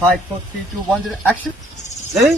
Five four three two one zero action এই?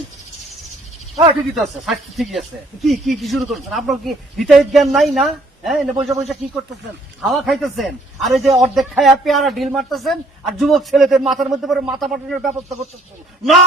হ্যাঁ ঠিকই তো আছে স্বাস্থ্য ঠিকই আছে। কি কি কি শুরু করছেন? আপনার কি হিতাহিত জ্ঞান নাই না? হ্যাঁ এনে বসে বসে কি করতেছেন? হাওয়া খাইতেছেন আর এই যে অর্ধেক খায়া পেয়ারা ডিল মারতেছেন আর যুবক ছেলেদের মাথার মধ্যে পরে মাথা পাঠানোর ব্যবস্থা করতেছেন। না!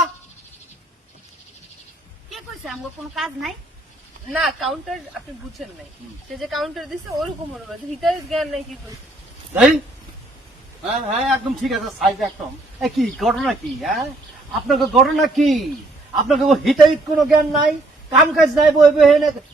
কে কইছে? কোনো কাজ নাই? না কাউন্টার আপনি বুঝছেন নাই। সে যে কাউন্টার দিছে ওরকম মনে হয় হিতার জ্ঞান নাই কি করছে এই? হ্যাঁ হ্যাঁ একদম ঠিক আছে সাইজ একদম। কি ঘটনা কি হ্যাঁ? আপনাকে ঘটনা কি? আপনাকে হিতাহিত কোনো জ্ঞান নাই? কাম কাজ নাই বই বই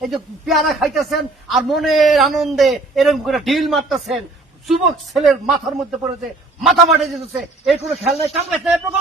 এই যে পেয়ারা খাইতেছেন আর মনের আনন্দে এরকম করে ডিল মারতেছেন যুবক ছেলের মাথার মধ্যে পড়েছে মাথা মাঠে যেতেছে এই কোনো খেয়াল নাই? কাম কাজ নাই আপনাকে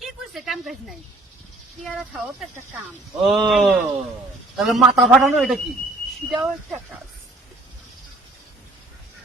কে কইছে কাম কাজ নাই? পেয়ারা খাওয়া একটা কাম। ও তাহলে মাথা ফাটানো এটা কি? সেটাও একটা কাজ।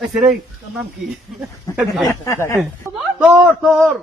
এই তোর নাম কি? তোর তোর!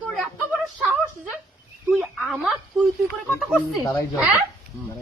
তোর এত বড় সাহস যে তুই আমার তুই তুই করে কথা করছিস হ্যাঁ?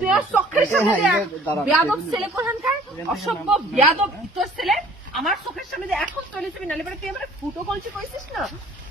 তুই আর চোখের সামনে দিয়ে এই দাঁড়া, বেয়াদব ছেলে কোথানকার অসভ্য বেয়াদব তোর ছেলে। আমার চোখের সামনে দিয়ে এখন চলে যাবি নালে পরে তুই ফুটো কলসি কইছিস না?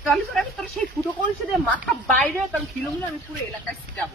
তাহলে তোর আমি তোর সেই ফুটো কলসি দিয়ে মাথা বাইরে তোর খিলুগুলো আমি পুরো এলাকায় যাব।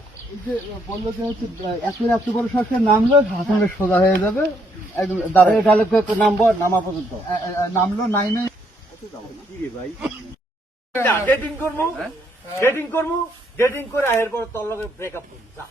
যে বলল যে হচ্ছে এত এত বড় সরকার নামলো হাসানে সোজা হয়ে যাবে। একদম দাঁড়ায়। এটা হলো নামা পর্যন্ত। নামলো নাইমে ডেটিং করব ডেটিং করব ডেটিং করে আয়ের পর তোর লগে ব্রেকআপ করব যা।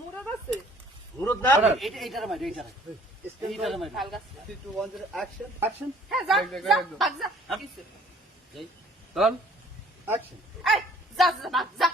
মুরাদ আছে? মুরত দা এটা এইটার মাইর এইটার এইটার মাইর। Two one zero action action হ্যাঁ যা যা ভাগ যা। কিসে? অ্যাকশন এই যা যা ভাগ যা।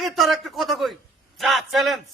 আগে তোর একটা কথা কই। যা চ্যালেঞ্জ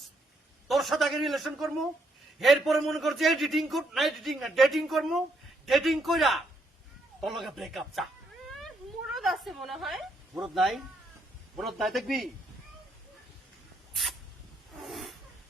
তোর সাথে আগে রিলেশন করব এরপরে মনে করছে এডিটিং কর না এডিটিং না ডেটিং করব ডেটিং কইরা তোর লগে ব্রেকআপ উম, মুরাদ আছে মনে হয়। মুরত নাই? মুরত নাই দেখবি?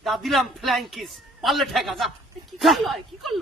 যা দিলাম ফ্লাইং কিস পারলে ঠেকা যা। কি করল? আর কি করল?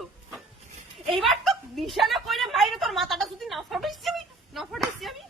এইবার তো নিশানা কইরে মাইরে তোর মাথাটা যদি না ফাটাইছি আমি না ফাটাইছি আমি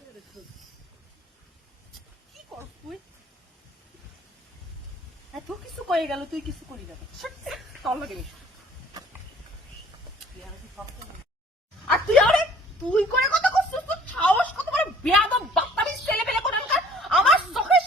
কি কর তুই এত কিছু কয়ে গেল তুই কিছু করি না তোর লাগে আর তুই আরে তুই করে কত করছিস তোর সাহস কত বড় বেয়াদব কোনখানকার আমার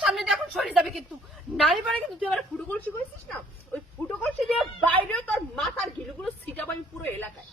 সামনে দিয়ে এখন সরে যাবে কিন্তু নারী পারে ফুটো কলসি কইছিস না ওই ফুটো কলসি দিয়ে বাইরে তোর মাথার গিলুগুলো ছিটাবো পুরো এলাকায়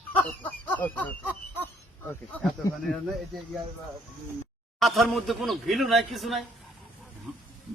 মাথার মধ্যে কোনো ঘিলু নাই, কিছু নাই।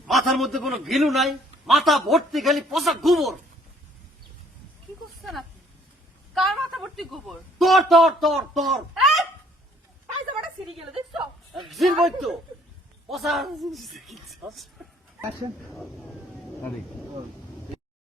মাথার মধ্যে কোনো ঘিলু নাই। মাথা ভর্তি খালি পোশাক গোবর। কি করছেন আপনি? কার মাথা ভর্তি গোবর? তোর তোর তোর তোর। এই! পায়জামাটা ছিঁড়ে গেল দেখছ? তো।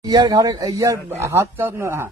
ইয়ার ঘাড়ে ইয়ার হাতটা না হ্যাঁ।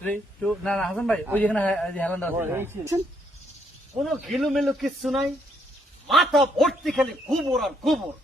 three, two. না না হাসান ভাই ওই যেখানে হে- হেলান কোনো মেলু কিচ্ছু নাই। মাথা ভর্তি খালি গোবর আর গোবর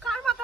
কার মাথা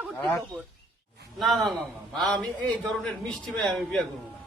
ভর্তি গোবর না না না না আমি এই ধরনের মিষ্টি মেয়ে আমি বিয়ে করব না।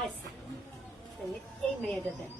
আচ্ছা তাহলে এই মেয়েটা দেখ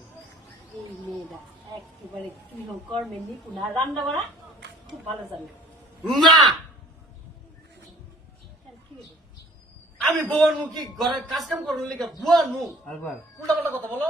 এই মেয়েটা একেবারে তুই কর্মে নিপুণ আর রান্না বাড়া খুব ভালো জানে। না! কি হলো? আমি বউয়ার মুখী ঘরের কাজ কাম করার লিখে বুয়ার মুখ উল্টা পাল্টা কথা বলো।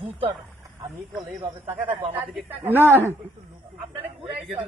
জুতার আমি করলে এইভাবে তাকে থাকব আমার না। আপনারা ঘুরাই না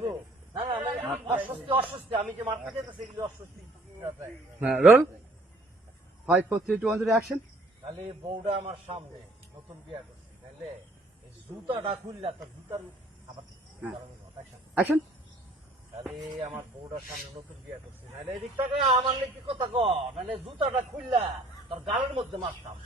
five four three two one zero action তাহলে বউটা আমার সামনে নতুন বিয়ে করছি তাহলে জুতাটা খুললা তো জুতার আবার হ্যাঁ। অ্যাকশন তাহলে আমার বউটার সামনে নতুন বিয়ে করছি নাহলে এদিক থেকে আমার লেগে কথা ক নাহলে জুতাটা খুললা তোর গালের মধ্যে মারতাম।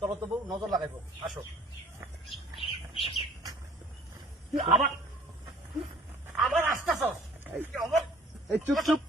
চলো তো বউ নজর লাগাইবো আসো। আবার আবার এই চুপ চুপ।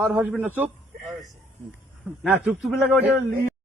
আর হাসবি না চুপ। না। চুপ চুপ লাগে ওইটা